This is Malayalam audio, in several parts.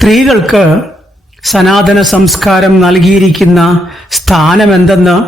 സ്ത്രീകൾക്ക് സനാതന സംസ്കാരം നൽകിയിരിക്കുന്ന സ്ഥാനമെന്തെന്ന്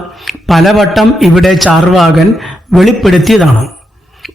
പലവട്ടം ഇവിടെ ചാർവാകൻ വെളിപ്പെടുത്തിയതാണ്.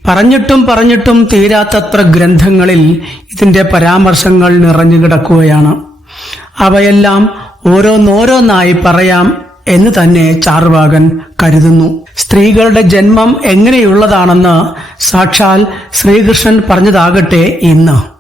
പറഞ്ഞിട്ടും പറഞ്ഞിട്ടും തീരാത്തത്ര ഗ്രന്ഥങ്ങളിൽ ഇതിന്റെ പരാമർശങ്ങൾ നിറഞ്ഞു കിടക്കുകയാണ്. അവയെല്ലാം ഓരോന്നോരോന്നായി പറയാം എന്ന് തന്നെ ചാർവാകൻ കരുതുന്നു. സ്ത്രീകളുടെ ജന്മം എങ്ങനെയുള്ളതാണെന്ന് സാക്ഷാൽ ശ്രീകൃഷ്ണൻ പറഞ്ഞതാകട്ടെ ഇന്ന്.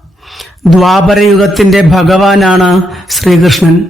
ദ്വാപരയുഗത്തിന്റെ ഭഗവാനാണ് ശ്രീകൃഷ്ണൻ.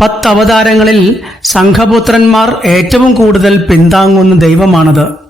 പത്തവതാരങ്ങളിൽ സംഘപുത്രന്മാർ ഏറ്റവും കൂടുതൽ പിന്താങ്ങുന്ന ദൈവമാണത്.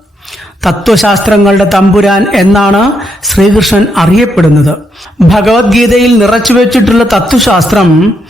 തത്വശാസ്ത്രങ്ങളുടെ തമ്പുരാൻ എന്നാണ് ശ്രീകൃഷ്ണൻ അറിയപ്പെടുന്നത്. ഭഗവത്ഗീതയിൽ നിറച്ചുവെച്ചിട്ടുള്ള തത്വശാസ്ത്രം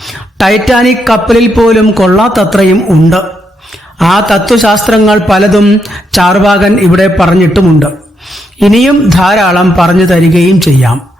ടൈറ്റാനിക് കപ്പലിൽ പോലും കൊള്ളാത്തത്രയും ഉണ്ട്. ആ തത്വശാസ്ത്രങ്ങൾ പലതും ചാർവാകൻ ഇവിടെ പറഞ്ഞിട്ടുമുണ്ട്. ഇനിയും ധാരാളം പറഞ്ഞു തരികയും ചെയ്യാം.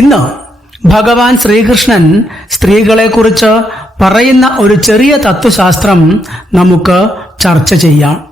ഇന്ന് ഭഗവാൻ ശ്രീകൃഷ്ണൻ സ്ത്രീകളെക്കുറിച്ച് പറയുന്ന ഒരു ചെറിയ തത്വശാസ്ത്രം നമുക്ക് ചർച്ച ചെയ്യാം.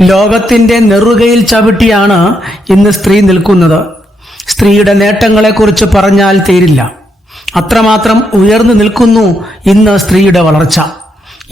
ലോകത്തിന്റെ നെറുകയിൽ ചവിട്ടിയാണ് ഇന്ന് സ്ത്രീ നിൽക്കുന്നത്. സ്ത്രീയുടെ നേട്ടങ്ങളെക്കുറിച്ച് പറഞ്ഞാൽ തീരില്ല. അത്രമാത്രം ഉയർന്നു നിൽക്കുന്നു ഇന്ന് സ്ത്രീയുടെ വളർച്ച.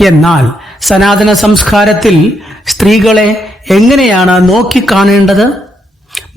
എന്നാൽ സനാതന സംസ്കാരത്തിൽ സ്ത്രീകളെ എങ്ങനെയാണ് നോക്കിക്കാണേണ്ടത്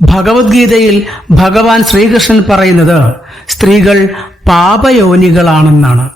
ഭഗവത്ഗീതയിൽ ഭഗവാൻ ശ്രീകൃഷ്ണൻ പറയുന്നത് സ്ത്രീകൾ പാപയോനികളാണെന്നാണ്.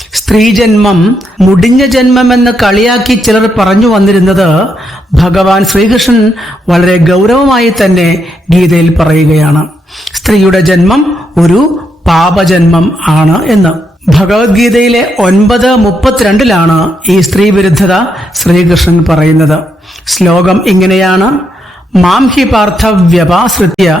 സ്ത്രീജന്മം മുടിഞ്ഞ ജന്മമെന്ന് കളിയാക്കി ചിലർ പറഞ്ഞു വന്നിരുന്നത് ഭഗവാൻ ശ്രീകൃഷ്ണൻ വളരെ ഗൗരവമായി തന്നെ ഗീതയിൽ പറയുകയാണ്. സ്ത്രീയുടെ ജന്മം ഒരു പാപജന്മം ആണ് എന്ന്. ഭഗവത്ഗീതയിലെ ഒൻപത് മുപ്പത്തിരണ്ടിലാണ് ഈ സ്ത്രീ വിരുദ്ധത ശ്രീകൃഷ്ണൻ പറയുന്നത്. ശ്ലോകം ഇങ്ങനെയാണ്. മാം ഹി പാർത്ഥ വ്യപാശ്രിത്യ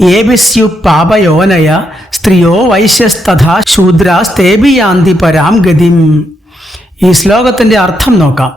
ഏബിസ്യു പാപയോനയ സ്ത്രീയോ വൈശ്യസ്തഥാ ശൂദ്രാസ്തേബിയാന്തി പരാം ഗതിം. ഈ ശ്ലോകത്തിന്റെ അർത്ഥം നോക്കാം.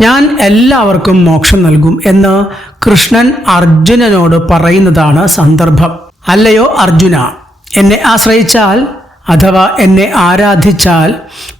ഞാൻ എല്ലാവർക്കും മോക്ഷം നൽകും എന്ന് കൃഷ്ണൻ അർജുനനോട് പറയുന്നതാണ് സന്ദർഭം. അല്ലയോ അർജുന എന്നെ ആശ്രയിച്ചാൽ അഥവാ എന്നെ ആരാധിച്ചാൽ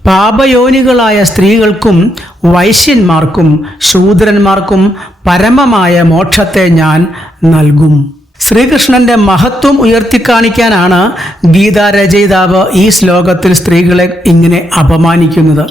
പാപയോനികളായ സ്ത്രീകൾക്കും വൈശ്യന്മാർക്കും ശൂദ്രന്മാർക്കും പരമമായ മോക്ഷത്തെ ഞാൻ നൽകും. ശ്രീകൃഷ്ണന്റെ മഹത്വം ഉയർത്തിക്കാണിക്കാനാണ് ഗീതാരചയിതാവ് ഈ ശ്ലോകത്തിൽ സ്ത്രീകളെ ഇങ്ങനെ അപമാനിക്കുന്നത്.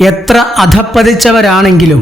എത്ര അധപ്പതിച്ചവരാണെങ്കിലും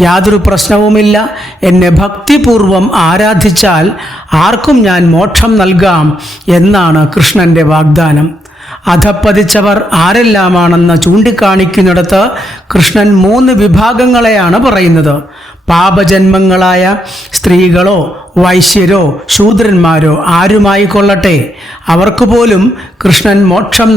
യാതൊരു പ്രശ്നവുമില്ല. എന്നെ ഭക്തിപൂർവം ആരാധിച്ചാൽ ആർക്കും ഞാൻ മോക്ഷം നൽകാം എന്നാണ് കൃഷ്ണന്റെ വാഗ്ദാനം. അധപ്പതിച്ചവർ ആരെല്ലാമാണെന്ന് ചൂണ്ടിക്കാണിക്കുന്നിടത്ത് കൃഷ്ണൻ മൂന്ന് വിഭാഗങ്ങളെയാണ് പറയുന്നത്. പാപജന്മങ്ങളായ സ്ത്രീകളോ വൈശ്യരോ ശൂദ്രന്മാരോ ആരുമായി കൊള്ളട്ടെ? അവർക്ക് പോലും കൃഷ്ണൻ മോക്ഷം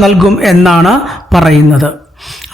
നൽകും എന്നാണ് പറയുന്നത്.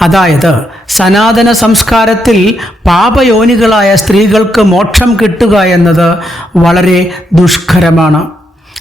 അതായത് സനാതന സംസ്കാരത്തിൽ പാപയോനികളായ സ്ത്രീകൾക്ക് മോക്ഷം കിട്ടുക എന്നത് വളരെ ദുഷ്കരമാണ്.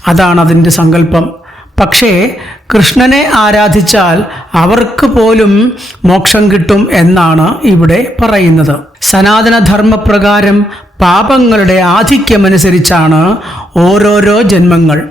അതാണ് അതിന്റെ സങ്കല്പം. പക്ഷേ കൃഷ്ണനെ ആരാധിച്ചാൽ അവർക്ക് പോലും മോക്ഷം കിട്ടും എന്നാണ് ഇവിടെ പറയുന്നത്. സനാതനധർമ്മപ്രകാരം പാപങ്ങളുടെ ആധിക്യമനുസരിച്ചാണ് ഓരോരോ ജന്മങ്ങൾ.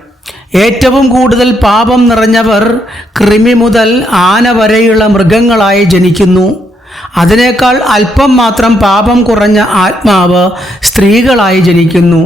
ഏറ്റവും കൂടുതൽ പാപം നിറഞ്ഞവർ കൃമി മുതൽ ആന വരെയുള്ള മൃഗങ്ങളായി ജനിക്കുന്നു. അതിനേക്കാൾ അല്പം മാത്രം പാപം കുറഞ്ഞ ആത്മാവ് സ്ത്രീകളായി ജനിക്കുന്നു.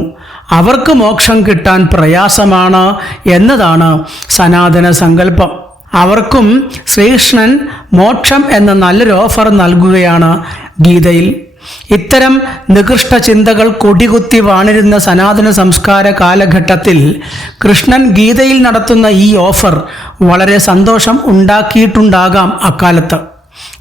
അവർക്ക് മോക്ഷം കിട്ടാൻ പ്രയാസമാണ് എന്നതാണ് സനാതന സങ്കല്പം. അവർക്കും ശ്രീകൃഷ്ണൻ മോക്ഷം എന്ന നല്ലൊരു ഓഫർ നൽകുകയാണ് ഗീതയിൽ. ഇത്തരം നികൃഷ്ട ചിന്തകൾ കൊടികുത്തി വാണിരുന്ന സനാതന സംസ്കാര കാലഘട്ടത്തിൽ കൃഷ്ണൻ ഗീതയിൽ നടത്തുന്ന ഈ ഓഫർ വളരെ സന്തോഷം ഉണ്ടാക്കിയിട്ടുണ്ടാകാം അക്കാലത്ത്.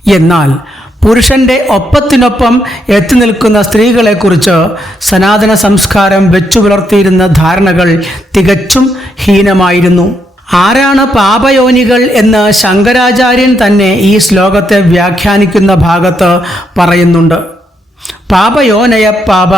എന്നാൽ പുരുഷന്റെ ഒപ്പത്തിനൊപ്പം എത്തി നിൽക്കുന്ന സ്ത്രീകളെക്കുറിച്ച് സനാതന സംസ്കാരം വെച്ചു പുലർത്തിയിരുന്ന ധാരണകൾ തികച്ചും ഹീനമായിരുന്നു. ആരാണ് പാപയോനികൾ എന്ന് ശങ്കരാചാര്യൻ തന്നെ ഈ ശ്ലോകത്തെ വ്യാഖ്യാനിക്കുന്ന ഭാഗത്ത് പറയുന്നുണ്ട്. പാപയോനയ പാപ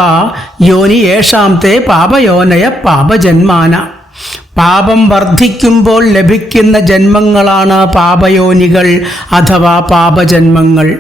യോനി യേഷാംത്തെ പാപയോനയ പാപജന്മാന. പാപം വർദ്ധിക്കുമ്പോൾ ലഭിക്കുന്ന ജന്മങ്ങളാണ് പാപയോനികൾ അഥവാ പാപജന്മങ്ങൾ.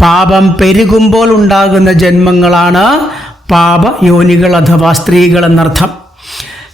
പാപം പെരുകുമ്പോൾ ഉണ്ടാകുന്ന ജന്മങ്ങളാണ് പാപയോനികൾ അഥവാ സ്ത്രീകൾ എന്നർത്ഥം.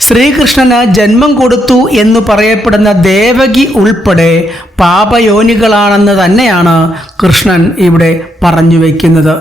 ശ്രീകൃഷ്ണന് ജന്മം കൊടുത്തു എന്ന് പറയപ്പെടുന്ന ദേവകി ഉൾപ്പെടെ പാപയോനികളാണെന്ന് തന്നെയാണ് കൃഷ്ണൻ ഇവിടെ പറഞ്ഞു വയ്ക്കുന്നത്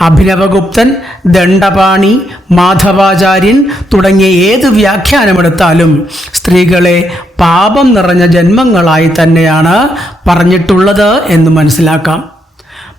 അഭിനവഗുപ്തൻ ദണ്ഡപാണി മാധവാചാര്യൻ തുടങ്ങിയ ഏത് വ്യാഖ്യാനമെടുത്താലും സ്ത്രീകളെ പാപം നിറഞ്ഞ ജന്മങ്ങളായി തന്നെയാണ് പറഞ്ഞിട്ടുള്ളത് എന്ന് മനസ്സിലാക്കാം.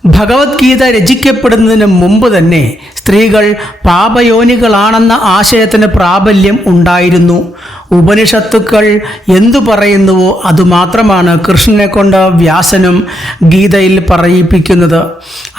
ഭഗവത്ഗീത രചിക്കപ്പെടുന്നതിന് മുമ്പ് തന്നെ സ്ത്രീകൾ പാപയോനികളാണെന്ന ആശയത്തിന് പ്രാബല്യം ഉണ്ടായിരുന്നു. ഉപനിഷത്തുക്കൾ എന്തു പറയുന്നുവോ അതുമാത്രമാണ് കൃഷ്ണനെ കൊണ്ട് വ്യാസനും ഗീതയിൽ പറയിപ്പിക്കുന്നത്.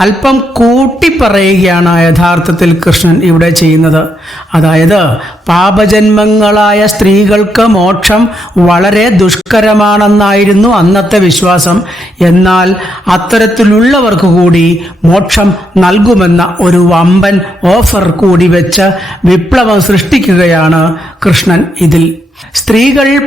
അല്പം കൂട്ടി പറയുകയാണ് യഥാർത്ഥത്തിൽ കൃഷ്ണൻ ഇവിടെ ചെയ്യുന്നത്. അതായത് പാപജന്മങ്ങളായ സ്ത്രീകൾക്ക് മോക്ഷം വളരെ ദുഷ്കരമാണെന്നായിരുന്നു അന്നത്തെ വിശ്വാസം. എന്നാൽ അത്തരത്തിലുള്ളവർക്ക് കൂടി മോക്ഷം നൽകുമെന്ന ഒരു വമ്പൻ ഓഫർ കൂടി വെച്ച് വിപ്ലവം സൃഷ്ടിക്കുകയാണ് കൃഷ്ണൻ ഇതിൽ. സ്ത്രീകൾ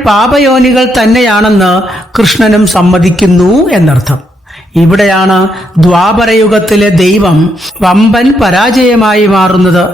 പാപയോനികൾ തന്നെയാണെന്ന് കൃഷ്ണനും സമ്മതിക്കുന്നു എന്നർത്ഥം. ഇവിടെയാണ് ദ്വാപരയുഗത്തിലെ ദൈവം വമ്പൻ പരാജയമായി മാറുന്നത്.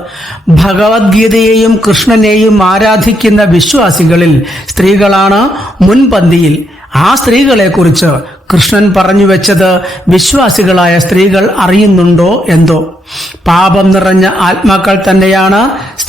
ഭഗവത്ഗീതയെയും കൃഷ്ണനെയും ആരാധിക്കുന്ന വിശ്വാസികളിൽ സ്ത്രീകളാണ് മുൻപന്തിയിൽ. ആ സ്ത്രീകളെക്കുറിച്ച് കൃഷ്ണൻ പറഞ്ഞു വെച്ചത് വിശ്വാസികളായ സ്ത്രീകൾ അറിയുന്നുണ്ടോ എന്തോ. പാപം നിറഞ്ഞ ആത്മാക്കൾ തന്നെയാണ്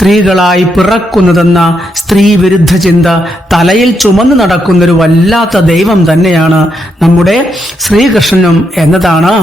സ്ത്രീകളായി പിറക്കുന്നതെന്ന സ്ത്രീ വിരുദ്ധ ചിന്ത തലയിൽ ചുമന്നു നടക്കുന്നൊരു വല്ലാത്ത ദൈവം തന്നെയാണ് നമ്മുടെ ശ്രീകൃഷ്ണനും എന്നതാണ്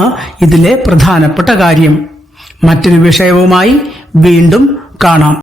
ഇതിലെ പ്രധാനപ്പെട്ട കാര്യം. മറ്റൊരു വിഷയവുമായി വീണ്ടും കാണാം.